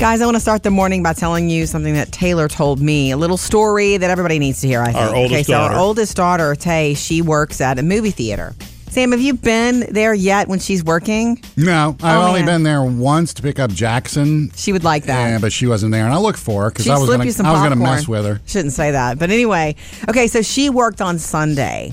Guys, I want to start the morning by telling you something that Taylor told me. A little story that everybody needs to hear, I think. Our oldest okay, so daughter. our oldest daughter, Tay, she works at a movie theater. Sam, have you been there yet when she's working? No, I've Oh, only man. been there once to pick up Jackson. She would like that. Yeah, but she wasn't there, and I looked for her because She'd I was slip gonna, you some I was gonna mess with her. Shouldn't say that. But anyway, okay, so she worked on Sunday,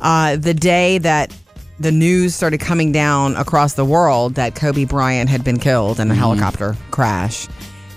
uh, the day that the news started coming down across the world that Kobe Bryant had been killed in a mm-hmm. helicopter crash.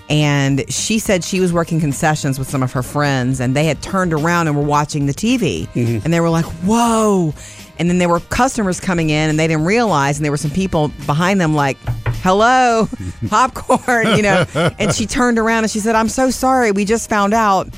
And she said she was working concessions with some of her friends, and they had turned around and were watching the TV. Mm-hmm. And they were like, whoa. And then there were customers coming in, and they didn't realize, and there were some people behind them, like, hello, popcorn, you know. and she turned around and she said, I'm so sorry. We just found out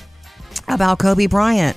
about Kobe Bryant.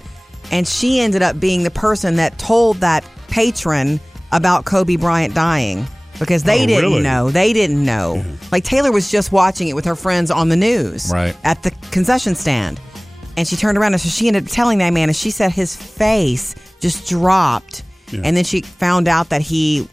And she ended up being the person that told that patron about Kobe Bryant dying because they Oh, didn't really? know. They didn't know. Like Taylor was just watching it with her friends on the news Right. at the concession stand. And she turned around and so she ended up telling that man, and she said his face just dropped. Yeah. And then she found out that he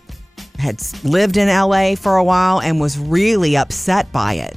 had lived in LA for a while and was really upset by it.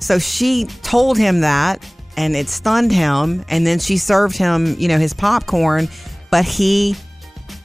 So she told him that and it stunned him and then she served him, you know, his popcorn, but he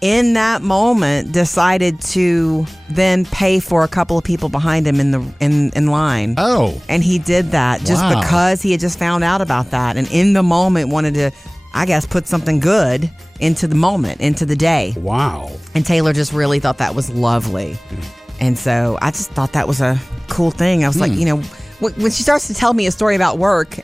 in that moment decided to then pay for a couple of people behind him in the in in line. Oh, And he did that just Wow. because he had just found out about that and in the moment wanted to I guess put something good into the moment, into the day. Wow. And Taylor just really thought that was lovely. Mm. And so I just thought that was a cool thing. I was like, hmm. you know, when she starts to tell me a story about work,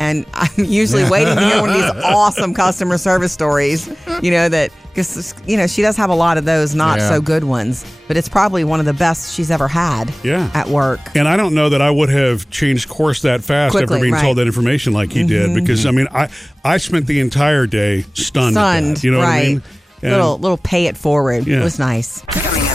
and I'm usually waiting to hear one of these awesome customer service stories, you know, that, because, you know, she does have a lot of those not Yeah. so good ones, but it's probably one of the best she's ever had Yeah. at work. And I don't know that I would have changed course that fast Quickly, after being right. Mm-hmm. told that information like he did. Because I mean, I I spent the entire day stunned. Stunned, that, you know right. what I mean? And- Little, little pay it forward. Yeah. It was nice.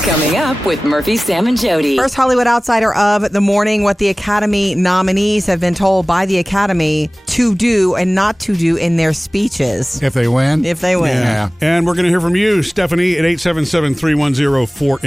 Coming up with Murphy, Sam, and Jody. First Hollywood Outsider of the morning, what the Academy nominees have been told by the Academy to do and not to do in their speeches if they win, if they win. yeah. And we're going to hear from you, Stephanie, at 877 310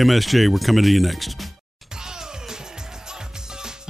4MSJ. We're coming to you next.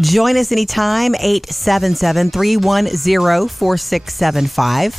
Join us anytime, 877 310 4675.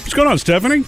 What's going on, Stephanie?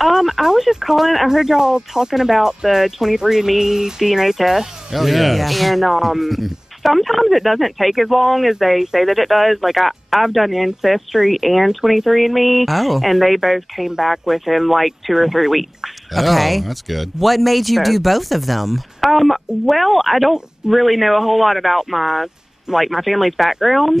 Um, I was just calling. I heard y'all talking about the 23andMe DNA test, Oh Yeah. yeah. Yeah. and um, sometimes it doesn't take as long as they say that it does. Like I, I've done Ancestry and 23andMe, Oh. and they both came back within like two or three weeks. Okay. Oh, that's good. What made you So- do both of them? Um, well, I don't really know a whole lot about my like my family's background,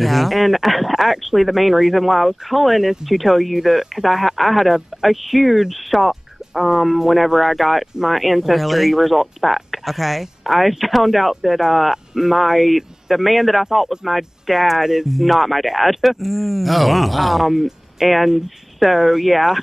Yeah. and actually, the main reason why I was calling is to tell you that because I ha- I had a a huge shock um, whenever I got my ancestry Really? results back. Okay. I found out that uh, my the man that I thought was my dad is not my dad, Oh Wow. wow. um, and so yeah.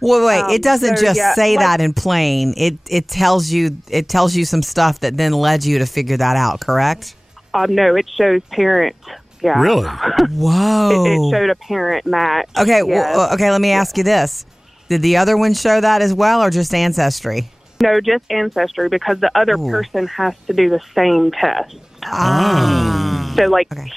Well, wait. Um, it doesn't so, just yeah, say like- that in plain. It it tells you it tells you some stuff that then led you to figure that out. Correct? Um, no, it shows parent. Yeah, Really? It, Whoa. it showed a parent match. okay. Yes. Well, okay. Let me ask you this: Did the other one show that as well, or just ancestry? No, just ancestry because the other person has to do the same test. Ah. So, like Okay.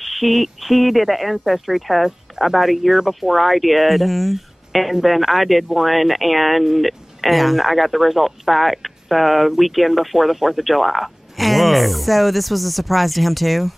he he did an ancestry test about a year before I did, Mm-hmm. and then I did one, and and Yeah. I got the results back the weekend before the Fourth of July. And Whoa. so this was a surprise to him too.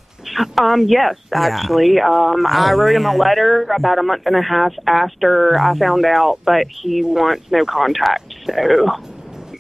Um, yes, actually, um, I Oh, wrote him a man. letter about a month and a half after I found out, but he wants no contact. So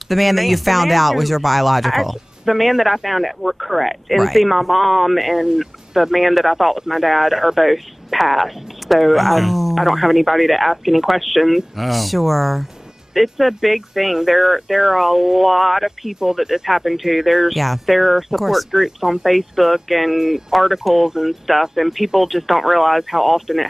The man that you the found man out who- was your biological. I- the man that I found out were correct, and Right. see, my mom and the man that I thought was my dad are both passed. So Oh. I, I don't have anybody to ask any questions. Oh. Sure. It's a big thing. There, there are a lot of people that this happened to. There's, Yeah, there are support groups on Facebook and articles and stuff, and people just don't realize how often it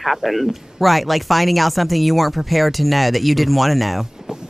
happens. Right. Like finding out something you weren't prepared to know that you didn't want to know.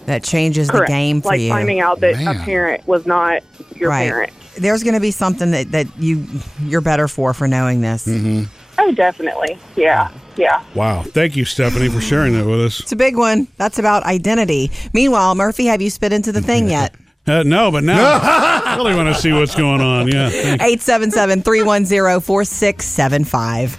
That changes Correct. the game for like you. finding out that Man. a parent was not your right. parent. There's going to be something that, that you you're better for for knowing this. Mm-hmm. Oh, definitely. Yeah, yeah. Wow. Thank you, Stephanie, for sharing that with us. It's a big one. That's about identity. Meanwhile, Murphy, have you spit into the thing yet? Uh, no, but now I really want to see what's going on. Yeah. Thank- 877 310 4675.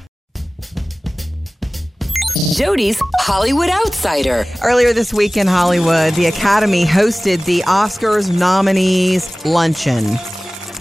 Jody's Hollywood Outsider. Earlier this week in Hollywood, the Academy hosted the Oscars nominees luncheon.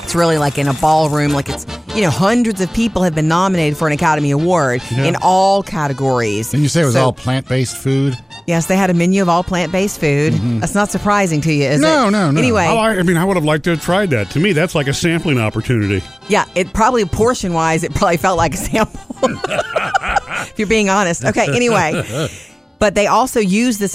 It's really like in a ballroom, like it's, you know, hundreds of people have been nominated for an Academy Award in all categories. Didn't you say it was So- all plant based food? Yes, they had a menu of all plant based food. Mm-hmm. That's not surprising to you, is it? No, no, no. Anyway, oh, I, I mean, I would have liked to have tried that. To me, that's like a sampling opportunity. yeah, it probably portion wise, it probably felt like a sample. if you're being honest. Okay, anyway. But they also use this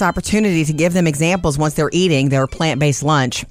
opportunity to give them examples once they're eating their plant based lunch.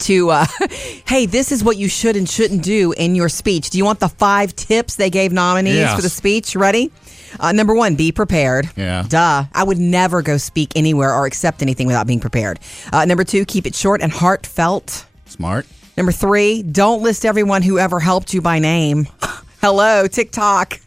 To, uh, hey, this is what you should and shouldn't do in your speech. Do you want the five tips they gave nominees Yes. for the speech? Ready? Uh, number one, be prepared. Yeah. Duh. I would never go speak anywhere or accept anything without being prepared. Uh, number two, keep it short and heartfelt. Smart. Number three, don't list everyone who ever helped you by name. Hello, TikTok.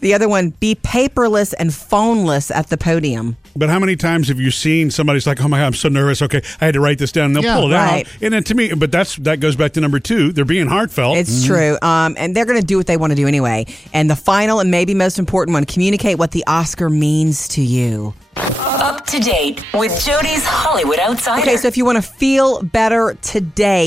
The other one, be paperless and phoneless at the podium. But how many times have you seen somebody's like, "Oh my god, I'm so nervous." Okay, I had to write this down. And they'll Yeah, pull it right. out, and then to me, but that's that goes back to number two. They're being heartfelt. It's true. Um, and they're going to do what they want to do anyway. And the final and maybe most important one, communicate what the Oscar means to you. Up to date with Jody's Hollywood Outsider. Okay, so if you want to feel better today,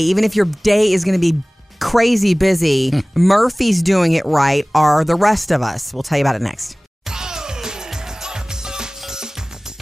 even if your day is going to be crazy busy, Murphy's doing it right, are the rest of us. We'll tell you about it next.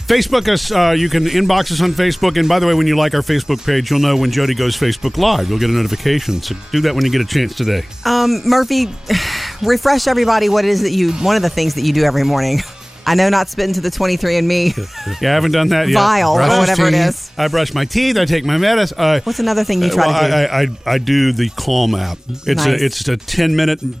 Facebook us. Uh, you can inbox us on Facebook. And by the way, when you like our Facebook page, you'll know when Jody goes Facebook Live. You'll get a notification. So do that when you get a chance today. Um, Murphy, refresh everybody what it is that you, one of the things that you do every morning. I know not spitting to the 23andMe Yeah, I haven't done that yet. vial Brush or whatever it teeth. is. I brush my teeth. I take my medicine. Uh, What's another thing you uh, try well, to do? I, I, I, I do the Calm app. It's Nice. a it's a ten minute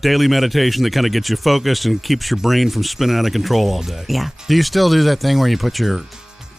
daily meditation that kind of gets you focused and keeps your brain from spinning out of control all day. yeah. Do you still do that thing where you put your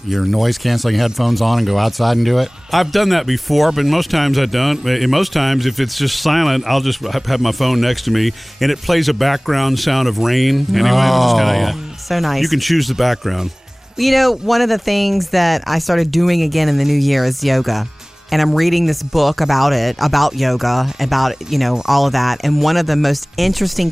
your noise canceling headphones on and go outside and do it? I've done that before, but most times I don't. And most times, if it's just silent, I'll just ha- have my phone next to me, and it plays a background sound of rain. Anyway, I'm just kinda, yeah. So nice. you can choose the background. You know, one of the things that I started doing again in the new year is yoga. And I'm reading this book about it, about yoga, about, you know, all of that. And one of the most interesting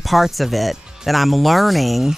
parts of it that I'm learning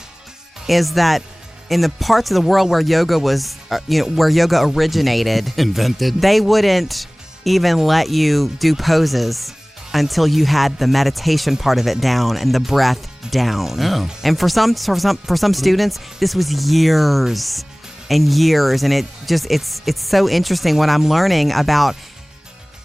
is that in the parts of the world where yoga was, uh, you know, where yoga originated, Invented. they wouldn't even let you do poses until you had the meditation part of it down and the breath down. Oh. And for some for some for some students, this was years and years and it just it's it's so interesting what I'm learning about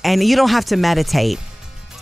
and you don't have to meditate.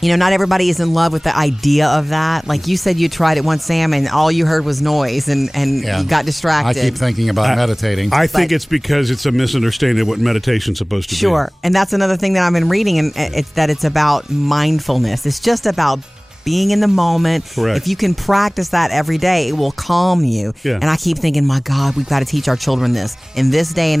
You know, not everybody is in love with the idea of that. Like you said, you tried it once, Sam, and all you heard was noise, and and Yeah. you got distracted. I keep thinking about meditating. I think But- it's because it's a misunderstanding of what meditation's supposed to be. Sure. And that's another thing that I've been reading, and it's that it's about mindfulness. It's just about being in the moment. Correct. If you can practice that every day, it will calm you. Yeah. And I keep thinking, my God, we've got to teach our children this. In this day and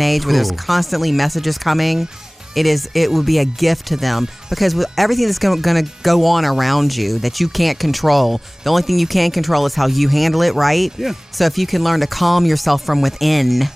age where there's constantly messages coming, it is it would be a gift to them because with everything that's going to go on around you that you can't control, the only thing you can control is how you handle it, right? Yeah. So if you can learn to calm yourself from within,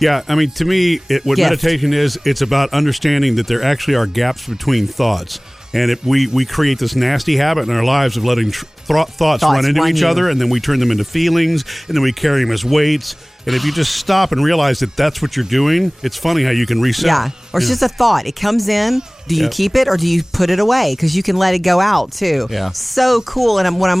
Yeah, I mean, to me, it, what Gift. meditation is, it's about understanding that there actually are gaps between thoughts. And if we, we create this nasty habit in our lives of letting tr- thoughts, Thoughts run into run each you. other, and then we turn them into feelings, and then we carry them as weights. And if you just stop and realize that that's what you're doing, it's funny how you can reset. Yeah. Or it's just a thought. It comes in. Do you Yeah. keep it or do you put it away? Because you can let it go out too. Yeah. So cool. And I'm, what I'm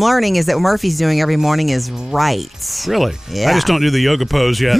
learning is that what Murphy's doing every morning is right. Really? Yeah. I just don't do the yoga pose yet.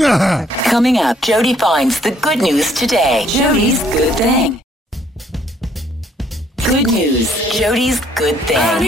Coming up, Jody finds the good news today. Jody's good thing. Good news. Jody's good thing. I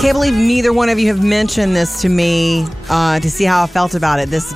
can't believe neither one of you have mentioned this to me uh, to see how I felt about it. This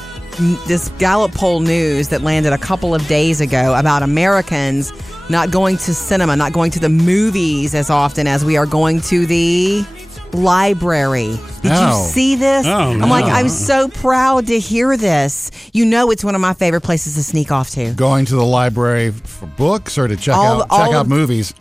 this Gallup poll news that landed a couple of days ago about Americans not going to cinema, not going to the movies as often as we are going to the library. Did Oh. you see this? Oh, I'm like, I'm so proud to hear this. You know, it's one of my favorite places to sneak off to. Going to the library for books or to check All- out check out movies.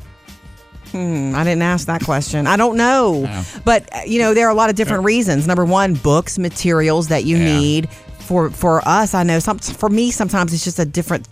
Hmm, I didn't ask that question. I don't know. Yeah. But uh, you know, there are a lot of different reasons. Number one, books, materials that you Yeah. need. For for us, I know some for me sometimes it's just a different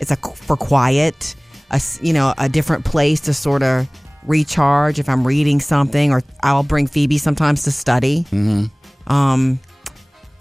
it's a for quiet, a s- you know, a different place to sort of recharge if I'm reading something or I'll bring Phoebe sometimes to study. Mm-hmm. Um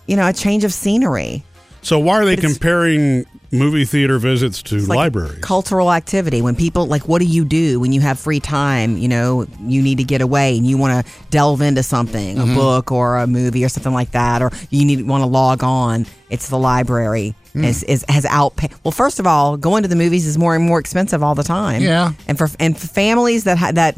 you know, a change of scenery. So why are they But comparing movie theater visits to It's like libraries? cultural activity. When people like, what do you do when you have free time? You know, you need to get away and you want to delve into something, Mm-hmm. a book or a movie or something like that, or you need want to log on. It's the library. Hmm. Is, is has outpaid. Well, first of all, going to the movies is more and more expensive all the time. Yeah. and for and for families that ha- that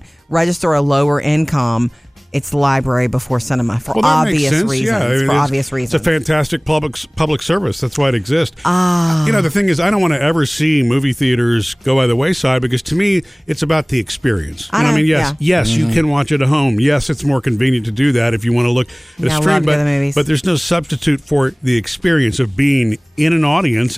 register a lower income, it's library before cinema for Well, that makes obvious sense. reasons. Yeah, I mean, for it's- obvious reasons. It's a fantastic public public service. That's why it exists. Ah, you know the thing is, I don't want to ever see movie theaters go by the wayside because to me, it's about the experience. I You know, I mean, yes, yeah. yes, you can watch it at home. Yes, it's more convenient to do that if you want to look at Yeah, I a love stream. to go But to the movies. but there's no substitute for the experience of being in an audience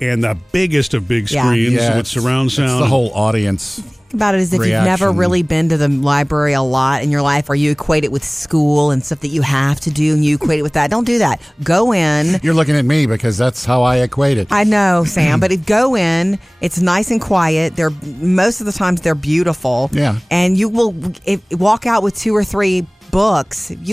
and the biggest of big screens Yeah, with it's- surround It's sound. the whole audience. About it is if you've never really been to the library a lot in your life or you equate it with school and stuff that you have to do and you equate it with that. Don't do that. Go in. You're looking at me because that's how I equate it. i know sam but if go in it's nice and quiet. They're most of the times they're beautiful. Yeah. and you will if, walk out with two or three books. You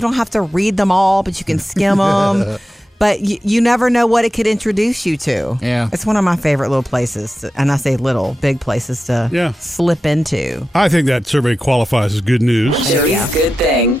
don't have to read them all but you can skim them but you, you never know what it could introduce you to Yeah. it's one of my favorite little places to, and i say little big places to Yeah. slip into I think that survey qualifies as good news. Jody's Good Thing.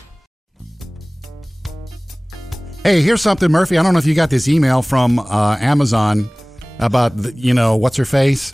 Hey, here's something, Murphy. I don't know if you got this email from uh, Amazon about the, you know what's her face,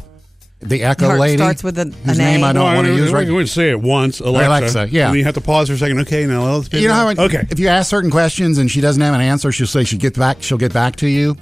the Echo Her- lady. starts with a- whose an name I don't Well, want to use we right. would say it once, Alexa. Alexa, yeah. And you have to pause for a second. Okay, now let's. You know how it- Okay. if you ask certain questions and she doesn't have an answer, she'll say she'll get back. She'll get back to you.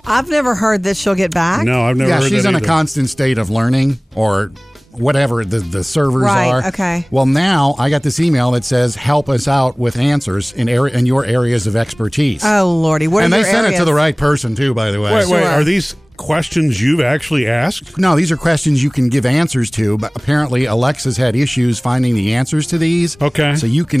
I've never heard that she'll get back. No, I've never yeah, heard she's that in a either. constant state of learning or whatever the, the servers Right, are. okay. Well, now I got this email that says, "Help us out with answers in area in your areas of expertise." Oh lordy, what and are they your sent it to areas? the right person too, by the way. Wait, wait. Sure. Are these questions you've actually asked? No, these are questions you can give answers to, but apparently Alexa's had issues finding the answers to these. Okay. So you can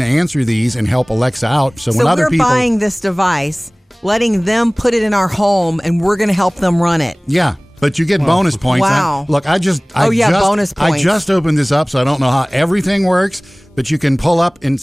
answer these and help Alexa out. So, So when other we're people buying this device, letting them put it in our home, and we're going to help them run it. Yeah, but you get bonus points. Wow. I- look, I just I Oh, yeah, just, bonus I just opened this up, so I don't know how everything works, but you can pull up in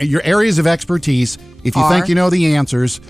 your areas of expertise. If you Are- think you know the answers,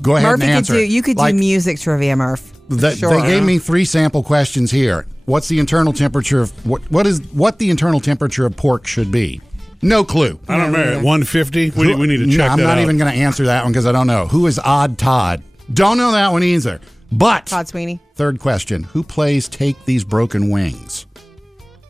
go ahead Murphy and could answer. do. You could Like, do music trivia, Murph. The- sure. They gave me three sample questions here. What's the internal temperature of what? What is what the internal temperature of pork should be? No clue. I don't know. 150? We, we need to No, check I'm that not out. even going to answer that one because I don't know. Who is Odd Todd? Don't know that one either. But Todd Sweeney. third question: Who plays "Take These Broken Wings"?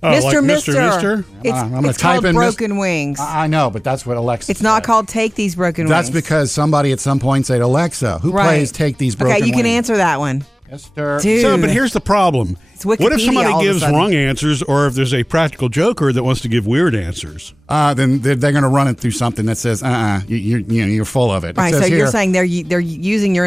Oh, Mr. like Mister. Mister? It's, I'm gonna it's type called in Mis- Broken Wings. I I know, but that's what Alexa. it's not said. called Take These Broken Wings. That's because somebody at some point said, "Alexa, who right. plays Take These Broken Wings? Okay, you can answer that one. Esther. Dude. So, but here's the problem. It's What if somebody all of a gives wrong answers, or if there's a practical joker that wants to give weird answers? Uh, then they're, they're going to run it through something that says, "Uh, uh you, you're you know, you're full of it." It Right. says So you're saying they're they're using your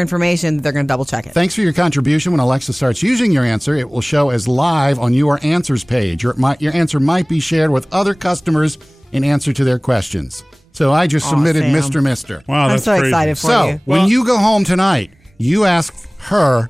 information. They're going to double check it. Thanks for your contribution. When Alexa starts using your answer, it will show as live on your answers page. Your, my, your answer might be shared with other customers in answer to their questions. So I just Aw, submitted Sam. Mr. Mister. Wow, I'm that's so crazy. excited for So you. when Well- you go home tonight, you ask her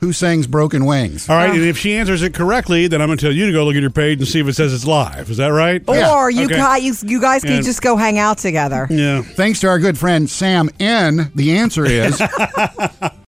who sings Broken Wings. All right, ah. and if she answers it correctly, then I'm going to tell you to go look at your page and see if it says it's live. Is that right? Or you Okay. guys, you, you guys can And- just go hang out together. Yeah. Thanks to our good friend Sam N, the answer is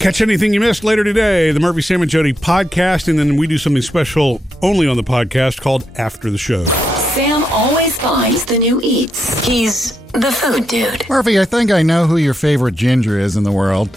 Catch anything you missed later today, the Murphy, Sam, and Jody podcast, and then we do something special only on the podcast called After the Show. Sam always finds the new eats. He's the food dude. Murphy. I think I know who your favorite ginger is in the world.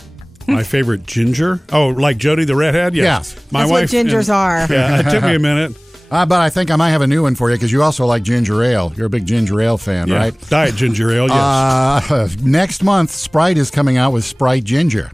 My favorite ginger. Oh, like Jody the redhead? Yes. Yeah. My That's what wife. gingers are. Yeah, it took me a minute. Uh, but I think I might have a new one for you because you also like ginger ale. You're a big ginger ale fan, Yeah. right? Diet ginger ale, yes. Uh, next month, Sprite is coming out with Sprite Ginger.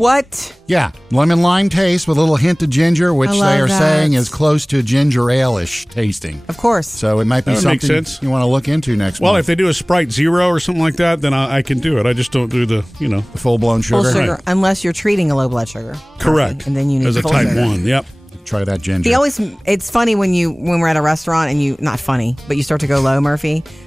What? Yeah, lemon lime taste with a little hint of ginger, which I they are that. saying is close to ginger ale-ish tasting. Of course. So it might be That would make something sense. you want to look into next well, month. if they do a Sprite Zero or something like that, then I, I can do it. I just don't do the, you know, the full-blown sugar, full sugar. sugar, unless you're treating a low blood sugar. correct. And then you need As a full type sugar. one. Yep. Try that ginger. He always. It's funny when you when we're at a restaurant and you not funny, but you start to go low, Murphy,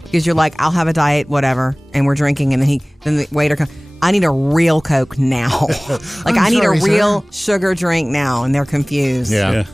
because you're like, I'll have a diet, whatever, and we're drinking, and then he then the waiter comes. I need a real Coke now. like I'm I need sorry, a sir. real sugar drink now, and they're confused. Yeah. Yeah.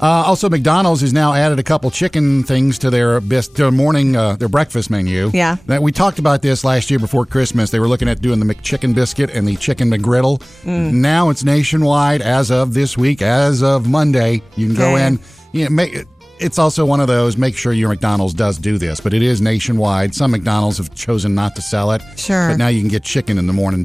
Uh, also, McDonald's has now added a couple chicken things to their bis- their morning uh, their breakfast menu. Yeah. That we talked about this last year before Christmas. They were looking at doing the McChicken biscuit and the chicken McGriddle. Mm. Now it's nationwide as of this week, as of Monday. You can go in. You know, make, it's also one of those. Make sure your McDonald's does do this, but it is nationwide. Some McDonald's have chosen not to sell it. Sure. But now you can get chicken in the morning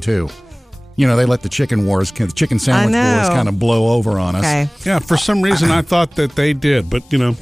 too. You know, they let the chicken wars, the chicken sandwich wars, know. kind of blow over on us. Okay. Yeah, for some reason I thought that they did, but you know,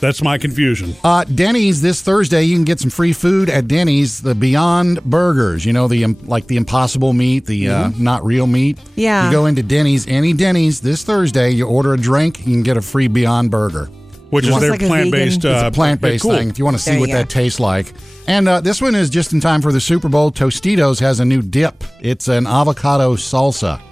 that's my confusion. Uh, Denny's this Thursday. You can get some free food at Denny's. The Beyond Burgers. You know the um, like the Impossible meat, the uh, not real meat. Yeah. You go into Denny's, any Denny's this Thursday. You order a drink, you can get a free Beyond Burger. Which is their like plant based. Uh, It's a plant based cool. thing. If you want to see There what you go. that tastes like. And uh, this one is just in time for the Super Bowl. Tostitos has a new dip. It's an avocado salsa.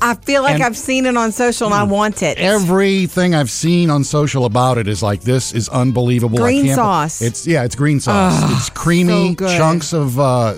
I feel like And- I've seen it on social and I want it. Everything I've seen on social about it is like this is unbelievable. I Green can't- sauce. It's yeah, it's green sauce. it's creamy so chunks of uh,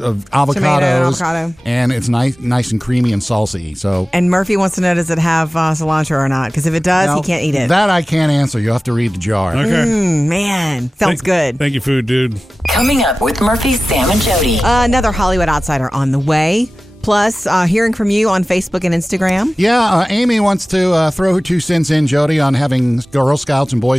of avocados, and avocado. and it's nice, nice and creamy and salty. So and Murphy wants to know does it have uh, cilantro or not? Because if it does, now, he can't eat it. That I can't answer. You have to read the jar. Okay. Mm, man, sounds Thank- good. Thank you, food dude. Coming up with Murphy, Sam, and Jody. Uh, another Hollywood outsider on the way. Plus, uh, hearing from you on Facebook and Instagram. Yeah, uh, Amy wants to uh, throw her two cents in, Jody, on having Girl Scouts and Boy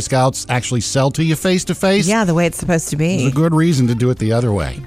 Scouts actually sell to you face to face. Yeah, the way it's supposed to be. There's a good reason to do it the other way.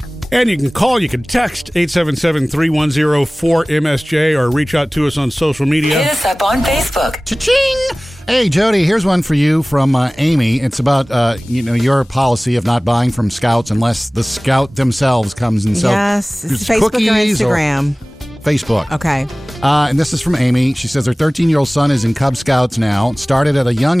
And you can call, you can text 877 310 4MSJ or reach out to us on social media. Hit media. us up on Facebook. Cha-ching! Hey, Jody, here's one for you from uh, Amy. It's about uh, you know your policy of not buying from Scouts unless the Scout themselves comes and sells yes, it's it's Facebook or cookies or Instagram. Facebook. okay. Uh, and this is from Amy. She says her 13 year old son is in Cub Scouts now. Started at a young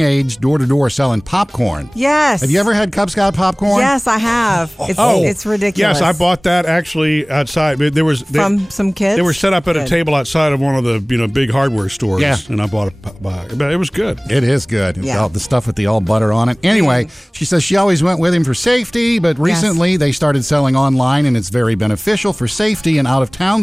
age, door to door, selling popcorn. Yes. Have you ever had Cub Scout popcorn? Yes, I have. It's, Oh, it's ridiculous. Yes, I bought that actually outside. There was they, from some kids. They were set up at a Good. table outside of one of the you know big hardware stores. Yeah. and I bought it. But it was good. It is good. Yeah. All the stuff with the all butter on it. Anyway, she says she always went with him for safety, but recently they started selling online and it's very beneficial for safety and out of town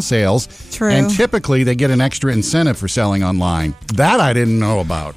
sales. True. And typically they get an extra incentive for selling online. That I didn't know about.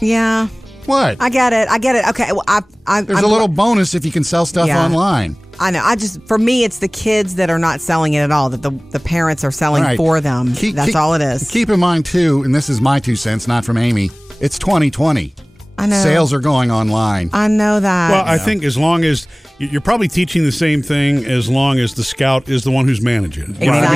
Yeah, What? I get it. I get it. Okay, well, I, I, There's I'm a little bonus if you can sell stuff Yeah. online. I know. I just for me, it's the kids that are not selling it at all. That the the parents are selling right. for them. Keep- That's keep- all it is. Keep in mind too, and this is my two cents, not from Amy. It's 2020. I know. Sales are going online. I know that. Well, I think as long as you're probably teaching the same thing, as long as the scout is the one who's managing. it. You know I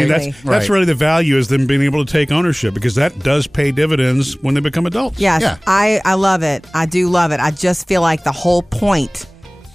mean, that's that's Right. really the value is them being able to take ownership because that does pay dividends when they become adults. Yes, Yeah. I, I love it. I do love it. I just feel like the whole point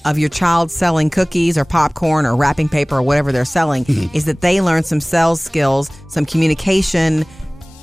of your child selling cookies or popcorn or wrapping paper or whatever they're selling Mm-hmm. is that they learn some sales skills, some communication,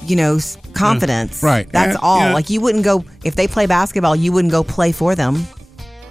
you know, s- confidence. Mm. Right. That's Yeah, all. yeah. Like you wouldn't go if they play basketball, you wouldn't go play for them.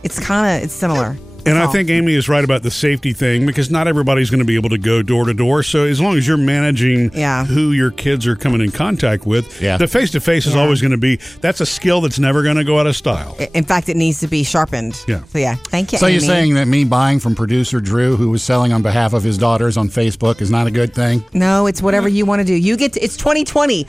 It's kind of it's similar. And That's I think Amy is right about the safety thing because not everybody's going to be able to go door to door. So as long as you're managing Yeah. who your kids are coming in contact with, Yeah. the face to face is always going to be that's a skill that's never going to go out of style. in fact, it needs to be sharpened. Yeah. So yeah, thank you. So you're saying that me buying from producer Drew, who was selling on behalf of his daughters on Facebook, is not a good thing? No, it's whatever you want to do. You get to, it's 2020.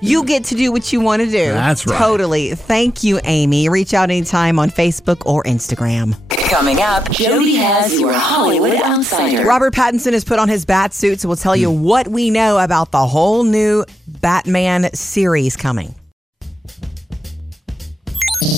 You get to do what you want to do. That's right. Totally. Thank you, Amy. Reach out anytime on Facebook or Instagram. Coming up, Jody has your Hollywood Outsider. Robert Pattinson has put on his bat suit, so we'll tell you hmm. what we know about the whole new Batman series coming.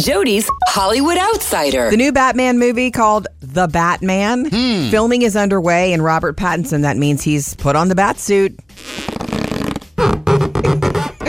Jody's Hollywood Outsider. The new Batman movie called The Batman. Hmm. Filming is underway, and Robert Pattinson, that means he's put on the bat suit.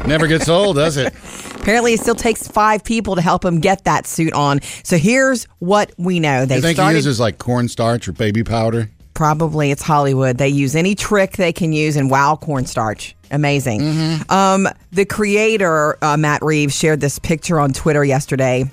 Never gets old, does it? Apparently, it still takes five people to help him get that suit on. So here's what we know. They You think started he uses like cornstarch or baby powder? probably it's Hollywood. They use any trick they can use and wow cornstarch. Amazing. Um, the creator uh, Matt Reeves shared this picture on Twitter yesterday.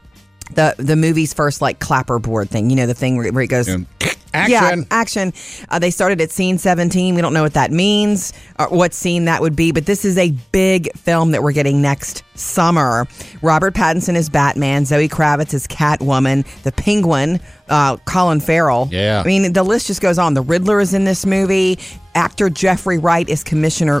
The the movie's first like clapperboard thing, you know, the thing where, where it goes. And Yeah, action. action. Uh, they started at scene 17. We don't know what that means or what scene that would be, but this is a big film that we're getting next summer. Robert Pattinson is Batman, Zoe Kravitz is Catwoman, the Penguin, uh, Colin Farrell. Yeah. I mean, the list just goes on. The Riddler is in this movie. Actor Jeffrey Wright is Commissioner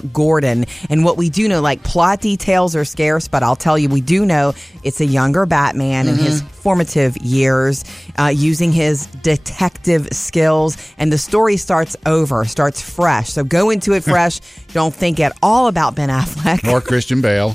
Gordon. And what we do know, like plot details are scarce, but I'll tell you, we do know it's a younger Batman in his formative years, uh, using his detective skills. And the story starts over, starts fresh. So go into it fresh. Don't think at all about Ben Affleck. Or Christian Bale.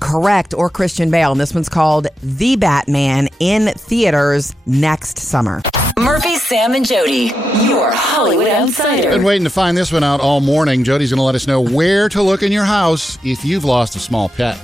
Correct, or Christian Bale. And this one's called The Batman in theaters next summer. Murphy, Sam, and Jody, your Hollywood outsider. Been waiting to find this one out all morning. Jody's going to let us know where to look in your house if you've lost a small pet.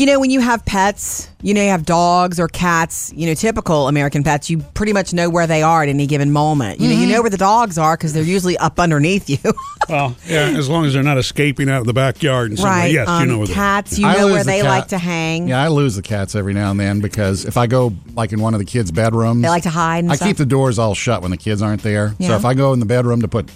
You know, when you have pets, you know, you have dogs or cats, you know, typical American pets, you pretty much know where they are at any given moment. You know, you know where the dogs are because they're usually up underneath you. Well, yeah, as long as they're not escaping out of the backyard and somewhere. right. Yes, um, you know where they are. Cats, you know where the they cat. like to hang. Yeah, I lose the cats every now and then because if I go like in one of the kids' bedrooms, They like to hide and I stuff. keep the doors all shut when the kids aren't there. So Yeah. Mm-hmm. if I go in the bedroom to put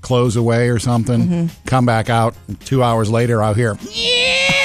clothes away or something, come back out, two hours later, I'll hear, yeah.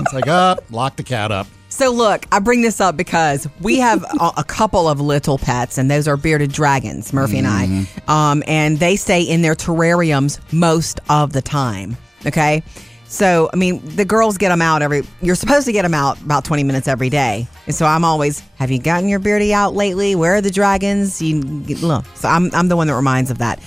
It's like, up, lock the cat up. So look, I bring this up because we have a, a couple of little pets, and those are bearded dragons, Murphy and I, um, and they stay in their terrariums most of the time. Okay, so I mean, the girls get them out every. You're supposed to get them out about 20 minutes every day, and so I'm always, have you gotten your beardy out lately? Where are the dragons? You look. So I'm I'm the one that reminds of that.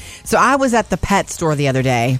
So I was at the pet store the other day.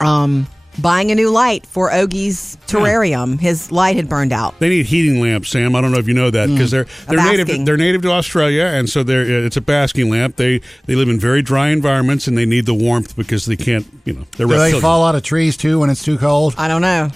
Um. Buying a new light for Ogie's terrarium. His light had burned out. They need heating lamps, Sam. I don't know if you know that because they're they're native. They're native to Australia, and so they're uh, it's a basking lamp. They they live in very dry environments, and they need the warmth because they can't. You know, they're Do they fall out of trees too when it's too cold? I don't know.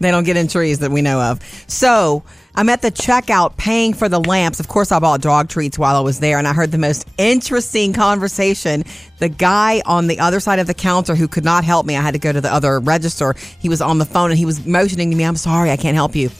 they don't get in trees that we know of. So I'm at the checkout paying for the lamps. Of course, I bought dog treats while I was there, and I heard the most interesting conversation. The guy on the other side of the counter who could not help me, I had to go to the other register. He was on the phone and he was motioning to me, I'm sorry, I can't help you.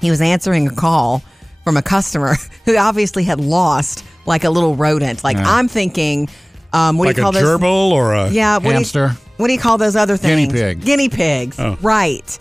He was answering a call from a customer who obviously had lost like a little rodent. Like, I'm thinking, um, what like do you a call those? gerbil or a Yeah, what Hamster? Do you, what do you call those other things? Guinea things? pig. Guinea pigs. Oh. Right.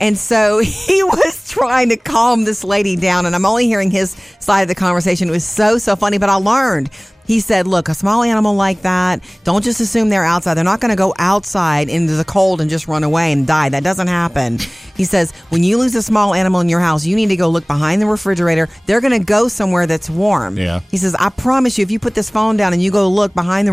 And so he was trying to calm this lady down, and I'm only hearing his side of the conversation. It was so, so funny, but I learned. He said, Look, a small animal like that, don't just assume they're outside. They're not going to go outside into the cold and just run away and die. That doesn't happen. He says, When you lose a small animal in your house, you need to go look behind the refrigerator. They're going to go somewhere that's warm. Yeah. He says, I promise you, if you put this phone down and you go look behind the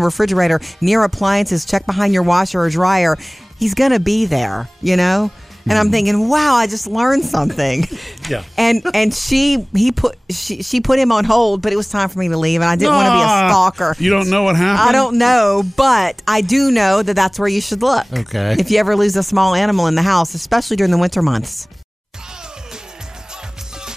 refrigerator near appliances, check behind your washer or dryer, he's going to be there, you know? And I'm thinking, wow, I just learned something. Yeah. And and she he put she she put him on hold, but it was time for me to leave, and I didn't want to be a Ah, stalker. You don't know what happened. I don't know, but I do know that that's where you should look. Okay. If you ever lose a small animal in the house, especially during the winter months.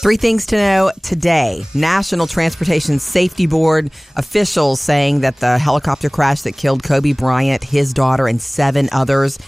Three things to know today. National Transportation Safety Board officials saying that the helicopter crash that killed Kobe Bryant, his daughter, and seven others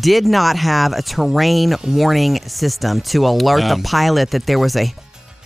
did not have a terrain warning system to alert the um, pilot that there was a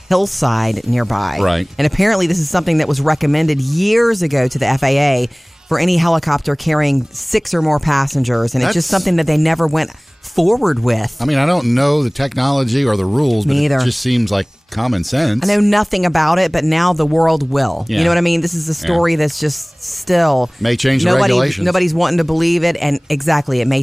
hillside nearby. Right. And apparently, this is something that was recommended years ago to the FAA for any helicopter carrying six or more passengers. And it's just something that they never went forward with. I mean, I don't know the technology or the rules, but Me it just seems like common sense. I know nothing about it, but now the world will. Yeah. You know what I mean? This is a story that's just still May change the nobody, regulations. Nobody's wanting to believe it, and exactly, it may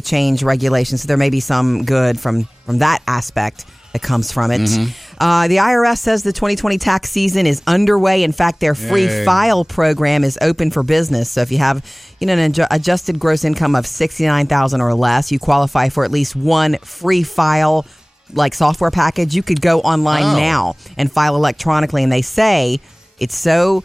change regulations. So there may be some good from from that aspect that comes from it. Mm-hmm. Uh, the IRS says the 2020 tax season is underway. In fact, their free Yay. file program is open for business. So if you have you know an adju- adjusted gross income of sixty nine thousand or less, you qualify for at least one free file like software package. You could go online Oh. now and file electronically, and they say it's so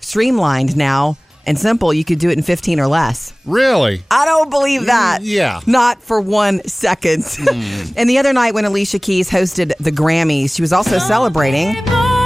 streamlined now and simple. You could do it in fifteen or less. really? I don't believe that. Mm, yeah. Not for one second. Hmm. and the other night when Alicia Keys hosted the Grammys, she was also celebrating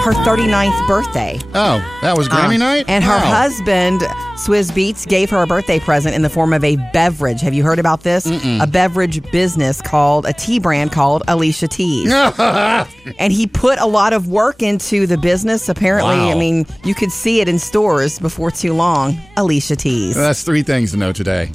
her 39th birthday. Oh, that was Grammy Um, night? And her Wow. husband, Swizz Beatz, gave her a birthday present in the form of a beverage. Have you heard about this? A beverage business called, a tea brand called Alicia Teas. and he put a lot of work into the business. Apparently, Wow. I mean, you could see it in stores before too long. Alicia Teas. That's three things to know today.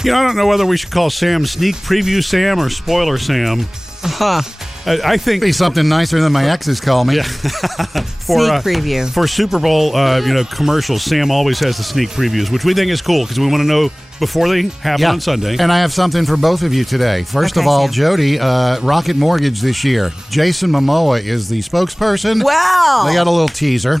You know, I don't know whether we should call Sam Sneak Preview Sam or Spoiler Sam. Huh. I, I think Be something nicer than my exes call me. for Sneak uh, preview. for Super Bowl, uh, you know, commercials, Sam always has the sneak previews, which we think is cool because we want to know before they happen on Sunday. And I have something for both of you today. First of all, Sam. Jody, uh, Rocket Mortgage this year. Jason Momoa is the spokesperson. Wow. They got a little teaser.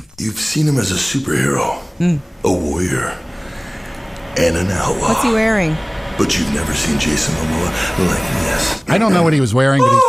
You've seen him as a superhero, a warrior, and an outlaw. What's he wearing? But you've never seen Jason Momoa like this. I don't know what he was wearing, but he's,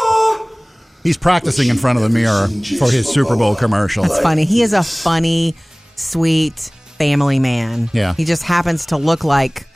he's practicing in front of the mirror for his Super Bowl commercial. It's funny. He is a funny, sweet family man. Yeah. He just happens to look like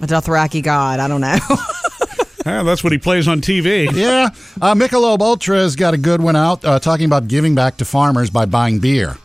a Dothraki god. I don't know. Ah, that's what he plays on TV. Yeah. Uh, Michelob Ultra's got a good one out uh, talking about giving back to farmers by buying beer.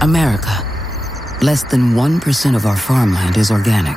America. Less than 1% of our farmland is organic.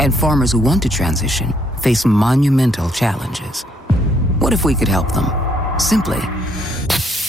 And farmers who want to transition face monumental challenges. What if we could help them? Simply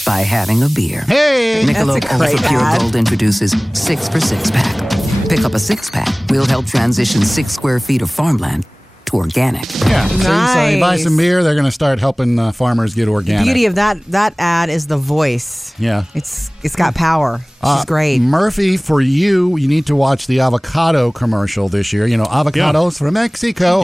by having a beer. Hey! Michelob That's a great Ultra Pure. Gold introduces six for six pack. Pick up a six pack. We'll help transition six square feet of farmland to organic. Yeah. See, So you buy some beer, they're going to start helping uh, farmers get organic. Beauty of that that ad is the voice. Yeah. It's it's got power. She's Uh, great. Murphy, for you, you need to watch the avocado commercial this year. You know, avocados from Mexico.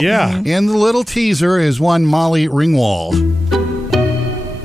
Yeah. And the little teaser is one Molly Ringwald.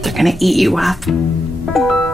They're gonna eat you up.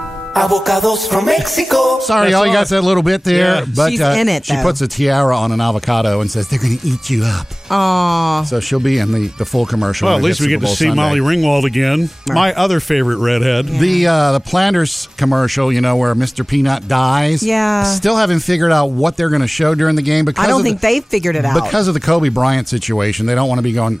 Avocados from Mexico. Sorry, That's all you got got's that little bit there. Yeah. But She's uh, in it, she though. puts a tiara on an avocado and says, they're going to eat you up. Aw. So she'll be in the, the full commercial. Well, at it least hits we Super get to Bowl see Sunday. Molly Ringwald again. My other favorite redhead. The uh, the Planters commercial, you know, where Mr. Peanut dies. Yeah. Still haven't figured out what they're going to show during the game because I don't of think the, they've figured it out. because of the Kobe Bryant situation. They don't want to be going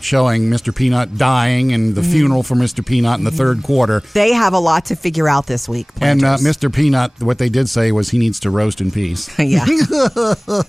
showing Mr. Peanut dying and the funeral for Mr. Peanut in the third quarter. they have a lot to figure out this week. And uh, Mr. Peanut, what they did say was he needs to roast in peace. yeah.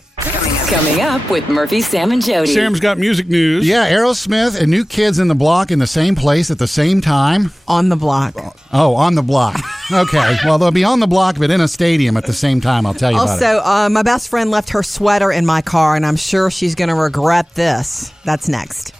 Coming up with Murphy, Sam, and Jody. Sam's got music news. Yeah, Aerosmith and New Kids in the Block in the same place at the same time. On the block. Oh, on the block. Okay. well, they'll be on the block, but in a stadium at the same time. I'll tell you about it. Also, uh, my best friend left her sweater in my car, and I'm sure she's going to regret this. That's next.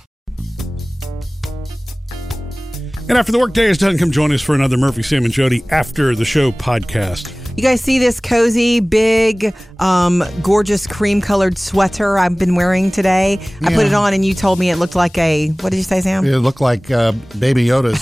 And after the workday is done, come join us for another Murphy, Sam, and Jody After the Show podcast. You guys see this cozy, big, um, gorgeous cream colored sweater I've been wearing today? I put Yeah. it on, and you told me it looked like a, what did you say, Sam? It looked like uh, Baby Yoda's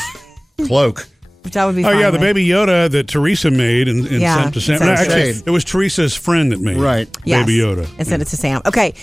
cloak. Which I would be Oh, fine yeah, the with. baby Yoda that Teresa made and, and Yeah, sent to Sam. sent No, to actually, Sam. it was Teresa's friend that made it. Right. Yes, Baby Yoda. And sent it to Sam. Okay.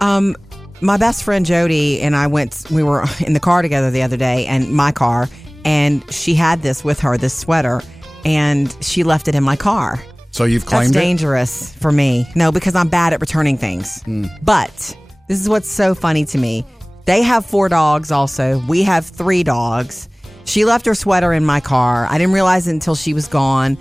Um, my best friend Jody and I went, we were in the car together the other day, and my car, and she had this with her, this sweater, and she left it in my car. So you've That's it? dangerous for me. No, because I'm bad at returning things. Hmm. But this is what's so funny to me. They have four dogs also. We have three dogs. She left her sweater in my car. I didn't realize it until she was gone.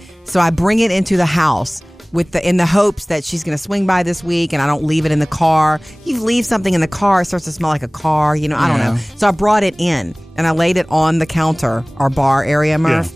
So I bring it into the house with the in the hopes that she's going to swing by this week and I don't leave it in the car. You leave something in the car, it starts to smell like a car, you know, I don't Yeah. know. So I brought it in and I laid it on the counter, our bar area, Murph.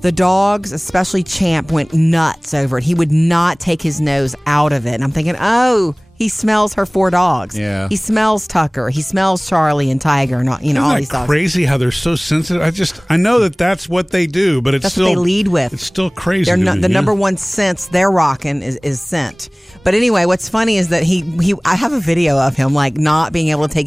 The dogs, especially Champ, went nuts over it. He would not take his nose out of it. And I'm thinking, oh, he smells her four dogs. Yeah. He smells Tucker. He smells Charlie and Tiger and all, you know, all Isn't these that dogs. crazy how they're so sensitive? I just I know that that's what they do, but it's That's still what they lead with. It's still crazy. They're to me, the yeah. number one sense they're rocking is, is scent. But anyway, what's funny is that he he I have a video of him like not being able to take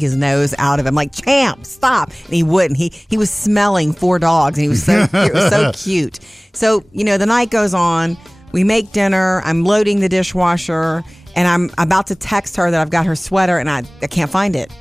his nose out of him. Like champ, stop, and he wouldn't. He he was smelling four dogs, and he was so it was so cute. So you know, the night goes on. We make dinner. I'm loading the dishwasher, and I'm about to text her that I've got her sweater, and I I can't find it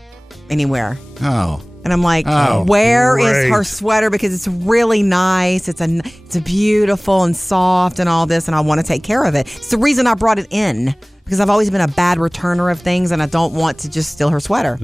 anywhere. Oh. And I'm like, Oh, where is great. her sweater? Because it's really nice. It's a it's a beautiful and soft and all this, and I want to take care of it. It's the reason I brought it in because I've always been a bad returner of things, and I don't want to just steal her sweater.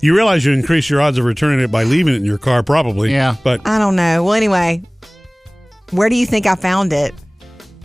You realize you increase your odds of returning it by leaving it in your car, probably. Yeah. But I don't know. Well, anyway, where do you think I found it?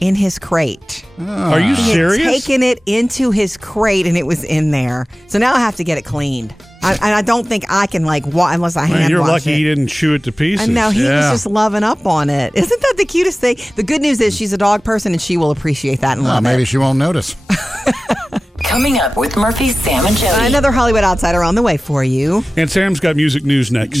In his crate. are you He had serious? taken it into his crate, and it was in there. So now I have to get it cleaned. I, and I don't think I can like wa- unless I Man, hand you're wash lucky it. he didn't chew it to pieces. I know he was just loving up on it. Isn't that the cutest thing? The good news is she's a dog person and she will appreciate that and Uh, love maybe it. she won't notice. Coming up with Murphy, Sam, and Jody. Another Hollywood outsider on the way for you. And Sam's got music news next.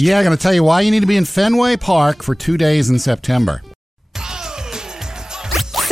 Yeah, I'm going to tell you why you need to be in Fenway Park for two days in September.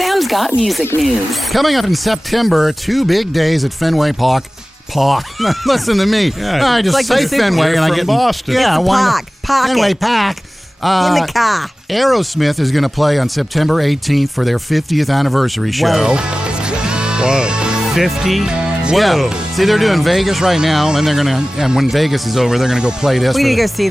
Sam's got music news. Coming up in September, two big days at Fenway Park. Park. Listen to me. Yeah. I just Like say Fenway and I get Boston. Yeah, It's a why not? park. Pocket. Fenway Park. In Uh, the car. Aerosmith is going to play on September 18th for their 50th anniversary show. Whoa. 50? Whoa. Yeah. See, they're doing Vegas right now, and they're going to, and when Vegas is over, they're going to go play this. We need to go see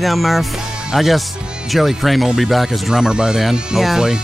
them, Murph. I guess Joey Kramer will be back as drummer by then, Yeah. hopefully.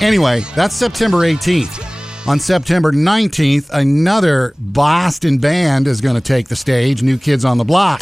Anyway, that's September 18th. On September 19th, another Boston band is going to take the stage, New Kids on the Block.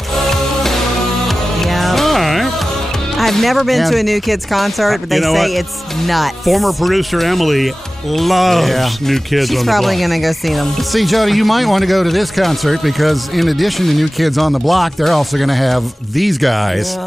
Yeah. All right. I've never been And- to a New Kids concert, but they You know say what? it's nuts. Former producer Emily loves Yeah. new kids She's on the probably going to go see them. See, Jody, you might want to go to this concert because in addition to New Kids on the Block, they're also going to have these guys.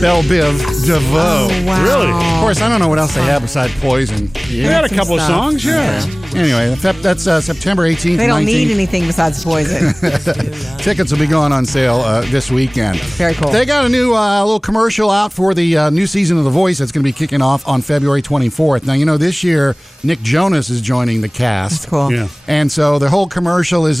Bell Biv DeVoe. Oh, wow. Really? Of course, I don't know what else they have besides Poison. They had a couple of songs, yeah. Anyway, that's uh, September 18th. They don't 19th. need anything besides poison. Tickets will be going on sale uh, this weekend. Very cool. They got a new uh, little commercial out for the uh, new season of The Voice that's going to be kicking off on February 24th. Now, you know, this year, Nick Jonas is joining the cast. That's cool. Yeah. And so the whole commercial is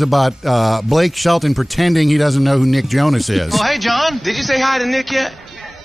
about uh, Blake Shelton pretending he doesn't know who Nick Jonas is. Oh, hey, John. Did you say hi to Nick yet?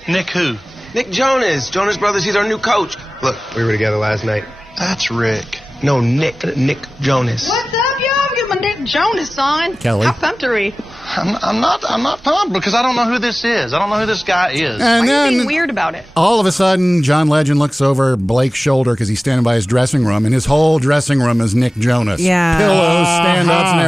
Nick who? Nick Jonas. Jonas Brothers. He's our new coach. Look, we were together last night. That's Rick. No, Nick. Nick Jonas. What's up, y'all? Get my Nick Jonas on. Kelly. How pumped are we? I'm, I'm not. I'm not pumped because I don't know who this is. I don't know who this guy is. And Why are you then being weird about it? all of a sudden, John Legend looks over Blake's shoulder because he's standing by his dressing room, and his whole dressing room is Nick Jonas. Yeah. Pillows, stand ups, and Uh-huh.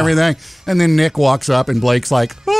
everything. And then Nick walks up, and Blake's like, "Ah."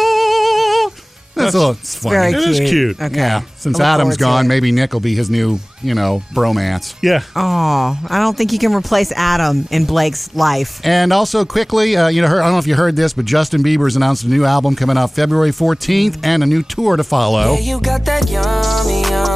That's a little, it's funny. Very It cute. is cute. Okay. Yeah, since I look Adam's forward to gone, it. maybe Nick will be his new, you know, bromance. Yeah. Oh, I don't think you can replace Adam in Blake's life. And also, quickly, uh, you know, heard, I don't know if you heard this, but Justin Bieber's announced a new album coming out February 14th and a new tour to follow.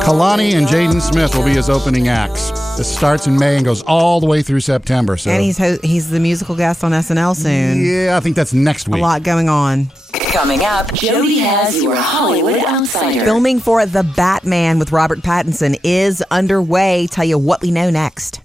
Kehlani and Jaden Smith will be his opening acts. This starts in May and goes all the way through September. So, And he's ho- he's the musical guest on SNL soon. yeah, I think that's next week. A week. lot going on. Coming up, Jody has your Hollywood Outsider. Filming for The Batman with Robert Pattinson is underway. Tell you what we know next.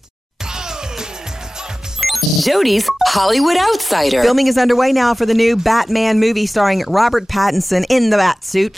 Jody's Hollywood Outsider. Filming is underway now for the new Batman movie starring Robert Pattinson in the bat suit.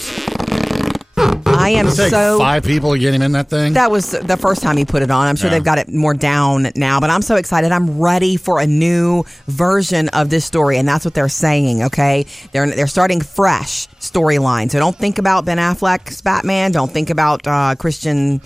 I am so five people to get him in that thing. That was the first time he put it on. I'm sure Yeah. they've got it more down now, but I'm so excited. I'm ready for a new version of this story, and that's what they're saying. Okay, they're they're starting fresh storyline. So don't think about Ben Affleck's Batman. Don't think about uh, Christian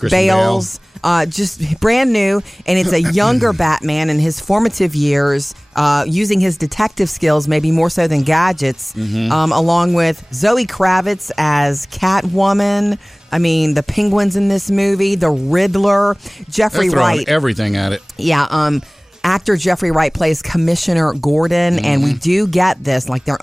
Bale's. Uh, just brand new, and it's a younger Batman in his formative years, uh, using his detective skills maybe more so than gadgets, Mm-hmm. um, along with Zoe Kravitz as Catwoman. I mean, the penguins in this movie, the Riddler, Jeffrey Wright. everything at it. Yeah, um actor Jeffrey Wright plays Commissioner Gordon and we do get this like they're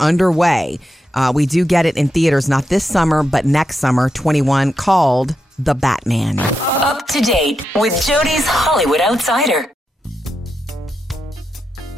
underway. Uh, we do get it in theaters not this summer but next summer 21 called The Batman. Up to date with Jody's Hollywood Outsider.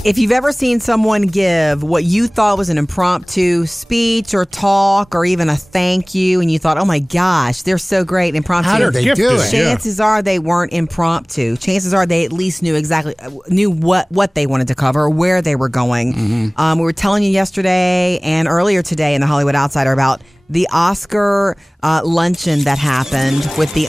If you've ever seen someone give what you thought was an impromptu speech or talk or even a thank you and you thought, "Oh my gosh, they're so great impromptu." How did they do Gifted. it? Yeah. Chances are they weren't impromptu. Chances are they at least knew exactly knew what what they wanted to cover, or where they were going. Um, we were telling you yesterday and earlier today in the Hollywood Outsider about the Oscar uh, luncheon that happened with the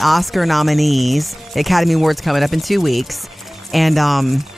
Oscar nominees. The Academy Awards coming up in two weeks, and um, they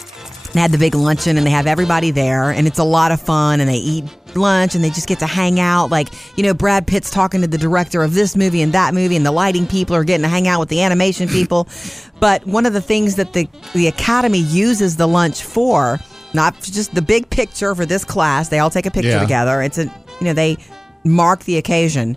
had the big luncheon and they have everybody there and it's a lot of fun and they eat lunch and they just get to hang out like you know brad pitt's talking to the director of this movie and that movie and the lighting people are getting to hang out with the animation people but one of the things that the, the academy uses the lunch for not just the big picture for this class they all take a picture Yeah. together it's a you know they mark the occasion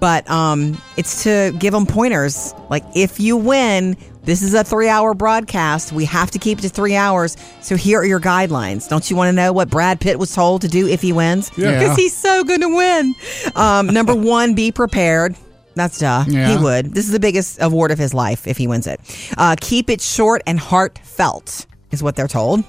but um, it's to give them pointers. Like, if you win, this is a three hour broadcast. We have to keep it to three hours. So, here are your guidelines. Don't you want to know what Brad Pitt was told to do if he wins? Yeah. Because he's so going to win. Um, number one, be prepared. That's duh. Yeah. He would. This is the biggest award of his life if he wins it. Uh, keep it short and heartfelt, is what they're told.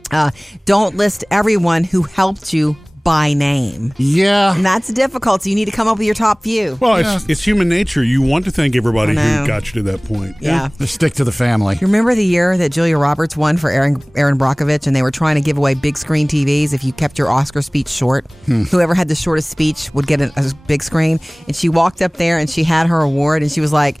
Uh, don't list everyone who helped you by name. Yeah. And that's difficult. So you need to come up with your top few. Well, it's, it's human nature. You want to thank everybody who got you to that point. Yeah. Just stick to the family. You remember the year that Julia Roberts won for Erin, Erin Brockovich and they were trying to give away big screen TVs if you kept your Oscar speech short? Hmm. Whoever had the shortest speech would get a, a big screen. And she walked up there and she had her award and she was like,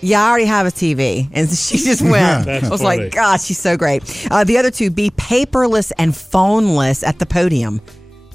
yeah, I already have a TV. And she just went. That's I was funny. like, gosh, she's so great. Uh, the other two, be paperless and phoneless at the podium.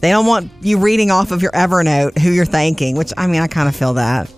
They don't want you reading off of your Evernote who you're thanking, which I mean, I kind of feel that.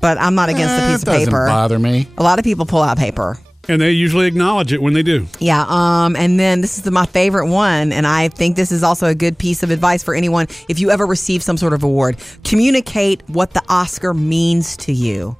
But I'm not against Eh, a piece it of doesn't paper. bother me. A lot of people pull out paper. And they usually acknowledge it when they do. Yeah, um, and then this is the, my favorite one, and I think this is also a good piece of advice for anyone. If you ever receive some sort of award, communicate what the Oscar means to you.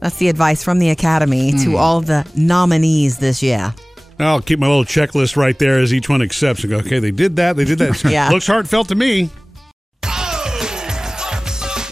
That's the advice from the Academy to all the nominees this year. I'll keep my little checklist right there as each one accepts and go, okay, they did that, they did that. Yeah. Looks heartfelt to me.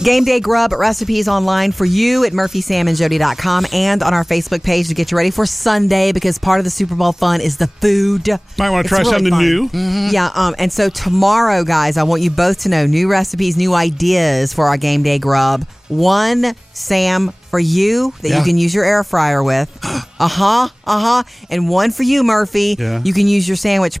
Game Day Grub recipes online for you at murphysamandjody.com and on our Facebook page to get you ready for Sunday because part of the Super Bowl fun is the food. Might want to try really something fun. new. Yeah, um, and so tomorrow, guys, I want you both to know new recipes, new ideas for our game day grub. One, Sam, for you that Yeah. you can use your air fryer with. uh huh, uh huh. And one for you, Murphy. Yeah. You can use your sandwich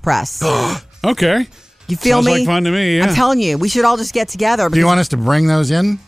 press. Okay. You feel Sounds me? like fun to me, yeah. I'm telling you, we should all just get together. Do you want us to bring those in?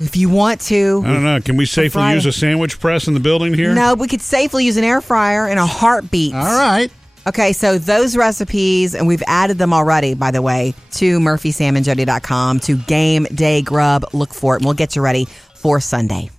if you want to. I don't know. Can we safely Friday. use a sandwich press in the building here? No, we could safely use an air fryer in a heartbeat. All right. Okay, so those recipes, and we've added them already, by the way, to murphysamandjody.com, to Game Day Grub. Look for it, and we'll get you ready for Sunday.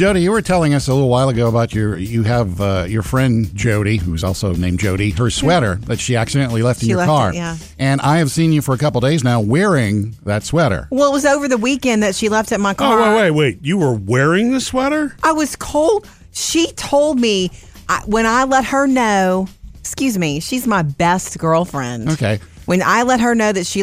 Jody, you were telling us a little while ago about your you have uh, your friend Jody, who's also named Jody, her sweater that she accidentally left in your left car. it, yeah. And I have seen you for a couple days now wearing that sweater. Well, it was over the weekend that she left at my car. Oh, wait, wait, wait. You were wearing the sweater? I was cold. She told me I, when I let her know, excuse me, she's my best girlfriend. Okay. When I let her know that she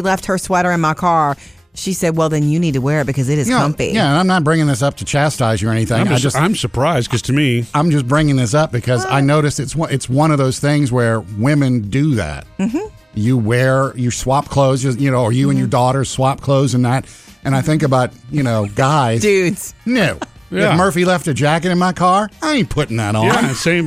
left her sweater in my car, she said, "Well, then you need to wear it because it is You know, comfy." Yeah, and I'm not bringing this up to chastise you or anything. I'm, I just, just I'm surprised because to me, I'm just bringing this up because I noticed it's one, it's one of those things where women do that. Mm-hmm. You wear you swap clothes, you you know, or you and your daughter swap clothes and that. And I think about you know guys. dudes. No, Yeah. if Murphy left a jacket in my car, I ain't putting that on. yeah, same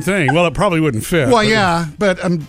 thing. Well, it probably wouldn't fit. Well, but- yeah, but um,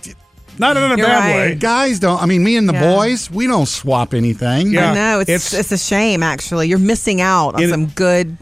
Not in a You're bad right. way. guys don't. I mean, me and the Yeah. boys, we don't swap anything. Yeah. I know it's, it's- it's a shame. Actually, you're missing out on it- some good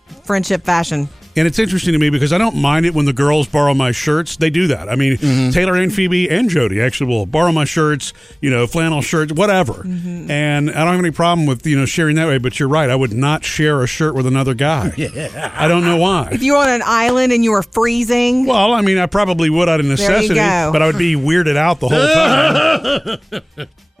friendship fashion. And it's interesting to me because I don't mind it when the girls borrow my shirts. They do that. I mean, Mm-hmm. Taylor and Phoebe and Jody actually will borrow my shirts, you know, flannel shirts, whatever. Mm-hmm. And I don't have any problem with, you know, sharing that way. But you're right. I would not share a shirt with another guy. Yeah. I don't know why. If you're on an island and you were freezing, Well, I mean, I probably would out of necessity, but I would be weirded out the whole time.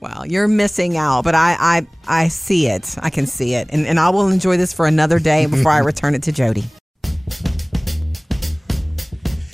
well, you're missing out. But I, I, I see it. I can see it, and and I will enjoy this for another day before I return it to Jody.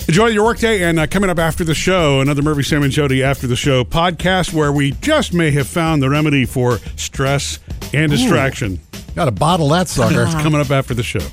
Enjoy your workday, and uh, coming up after the show, another Murphy, Sam, and Jody after the show podcast where we just may have found the remedy for stress and distraction. Got to bottle that sucker. It's coming up after the show.